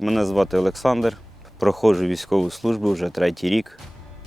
Мене звати Олександр, проходжу військову службу вже третій рік.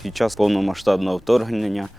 Під час повномасштабного вторгнення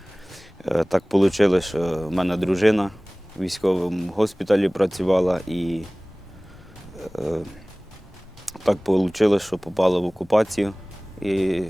е, так вийшло, що в мене дружина в військовому госпіталі працювала і е, так вийшло, що попала в окупацію. І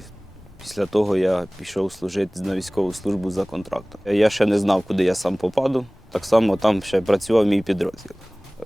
після того я пішов служити на військову службу за контрактом. Я ще не знав, куди я сам попаду. Так само там ще працював мій підрозділ.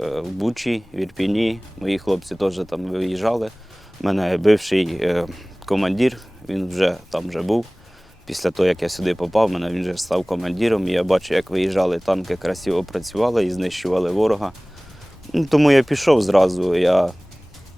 Е, В Бучі, в Ірпіні. Мої хлопці теж там виїжджали. У мене бивший е, командир, він вже там вже був. Після того, як я сюди попав, мене він вже став командиром. Я бачу, як виїжджали танки, красиво працювали і знищували ворога. Ну, тому я пішов зразу. Я,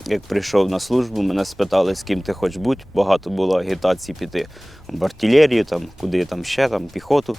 як прийшов на службу, мене спитали, з ким ти хочеш бути. Багато було агітацій піти в артилерію, там, куди там ще, там, піхоту.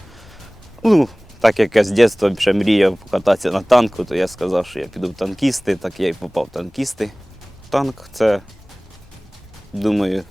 Ну, так як я з дитинства ще мріяв покататися на танку, то я сказав, що я піду в танкісти, так я і попав в танкісти. Танк це, думаю,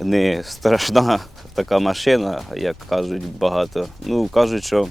не страшна така машина, як кажуть багато. Ну, кажуть, що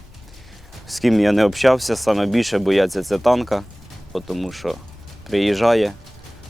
з ким я не общався, саме більше бояться це танка, тому що приїжджає,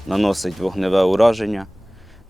наносить вогневе ураження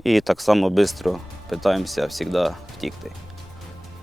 і так само швидко питаємося завжди втікти.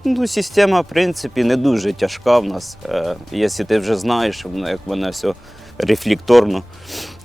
Ну, система, в принципі, не дуже тяжка в нас. Е, якщо ти вже знаєш, як воно все рефлекторно,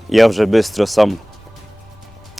я вже швидко сам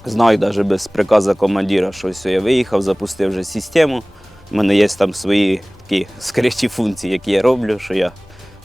знаю, навіть без приказу командира, що все, я виїхав, запустив вже систему. У мене є там свої такі скриті функції, які я роблю, що я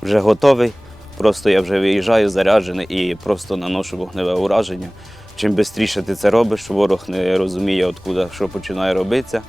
вже готовий. Просто я вже виїжджаю заряджений і просто наношу вогневе ураження. Чим швидше ти це робиш, ворог не розуміє, откуда що починає робитися.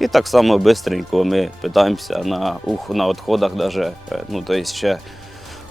І так само швидко ми питаємося на ух, на відходах, даже, е, ну, тобто ще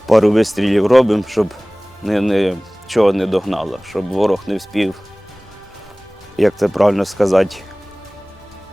пару вистрілів робимо, щоб не, не, не догнало, щоб ворог не вспів, як це правильно сказати,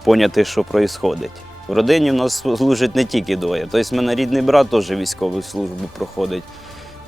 поняти, що відбувається. В родині в нас служить не тільки двоє. Тобто, в мене рідний брат теж військову службу проходить.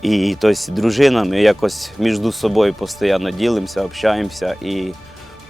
І тобто, дружина, ми якось між собою постійно ділимося, общаємося і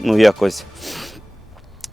ну, якось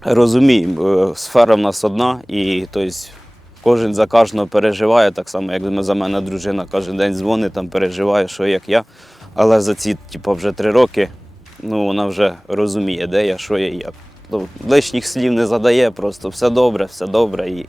розуміємо, е, сфера в нас одна, і тобто, кожен за кожного переживає, так само, як за мене дружина кожен день дзвонить, там переживає, що як я. Але за ці типу, вже три роки ну, вона вже розуміє, де я, що я і як. Ну, лишніх слів не задає, просто все добре, все добре. І...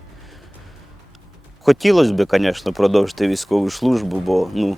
Хотілося б, звісно, продовжити військову службу, бо ну,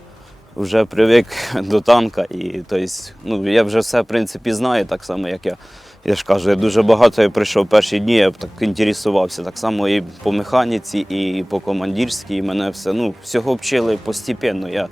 вже привик до танка. І, тобто, ну, я вже все в принципі знаю, так само, як я. Я ж кажу, я дуже багато я прийшов перші дні, я так інтересувався. Так само і по механіці, і по командирській. І мене все ну, всього вчили постепенно. Я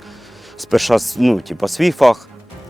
спершу ну, типу, свій фах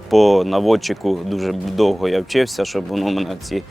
по наводчику дуже довго я вчився, щоб воно мене ці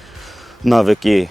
навики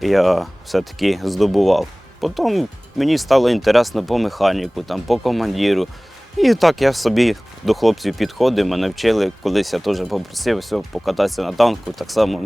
я все-таки здобував. Потім мені стало інтересно по механіку, там, по командиру. І так я собі до хлопців підходив, мене вчили. Колись я теж попросив покататися на танку. Так само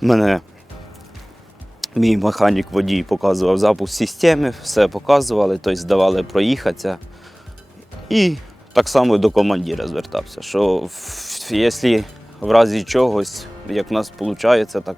мене мій механік водій показував запуск системи, все показували, тобто давали проїхатися. І так само до командира звертався, що якщо в разі чогось, як в нас виходить, так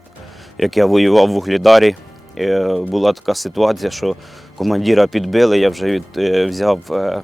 як я воював в Углідарі, е, була така ситуація, що командира підбили, я вже від, е, взяв е,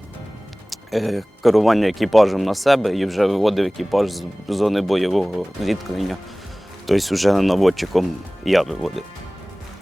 керування екіпажем на себе і вже виводив екіпаж з зони бойового зіткнення. Тобто вже наводчиком я виводив.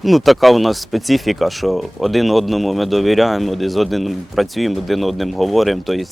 Ну, така у нас специфіка, що один одному ми довіряємо, один з одним працюємо, один одним говоримо, тобто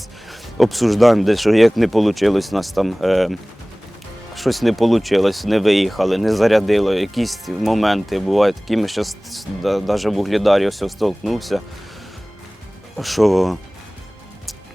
обсуждаємо, де що як не вийшло, у нас там е, щось не вийшло, не виїхали, не зарядило, якісь моменти бувають такі. Ми зараз навіть в Углідарі ось столкнувся, що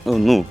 ну,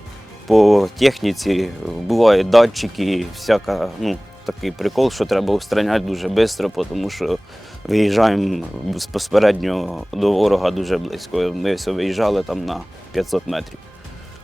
по техніці бувають датчики, всяка, ну, такий прикол, що треба устраняти дуже швидко, тому що виїжджаємо безпосередньо до ворога дуже близько. Ми ось виїжджали там на 500 метрів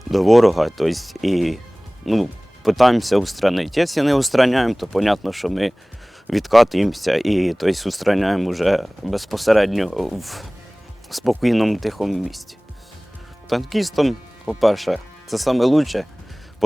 до ворога, тобто, і ну, питаємося устранити. Якщо не устраняємо, то зрозуміло, що ми відкатуємося і тобто, устраняємо вже безпосередньо в спокійному тихому місці. Танкістом, по-перше, це найкраще,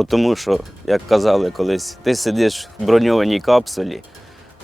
тому що, як казали колись, ти сидиш в броньованій капсулі,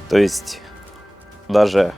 тобто навіть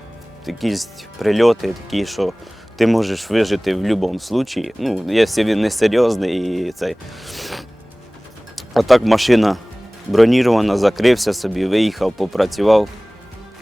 якісь прильоти такі, що ти можеш вижити в будь-якому випадку, ну, якщо він не серйозний і цей. А так машина броніровано, закрився собі, виїхав, попрацював.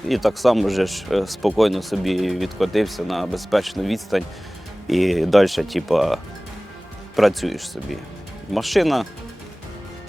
І так само вже ж е, спокійно собі відкотився на безпечну відстань і далі, типа, працюєш собі. Машина,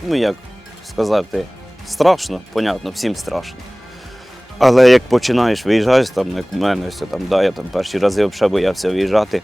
ну як сказати, страшно, понятно, всім страшно. Але як починаєш виїжджаєш, там, як у мене ось там, да, я там перші рази взагалі боявся виїжджати.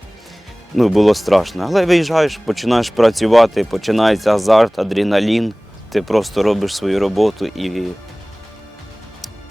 Ну, було страшно. Але виїжджаєш, починаєш працювати, починається азарт, адреналін, ти просто робиш свою роботу і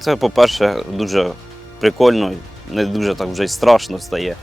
це, по-перше, дуже прикольно, не дуже так вже й страшно стає.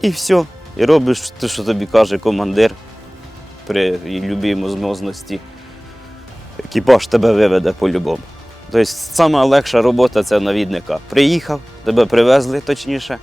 І все. І робиш те, що тобі каже командир при будь-якій можливості. Екіпаж тебе виведе по-любому. Тобто сама легша робота це навідника. Приїхав, тебе привезли точніше.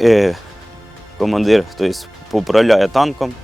Е, командир тобто, поуправляє танком,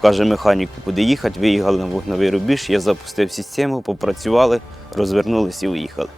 каже механіку, куди їхати, виїхали на вогневий рубіж, я запустив систему, попрацювали, розвернулися і уїхали.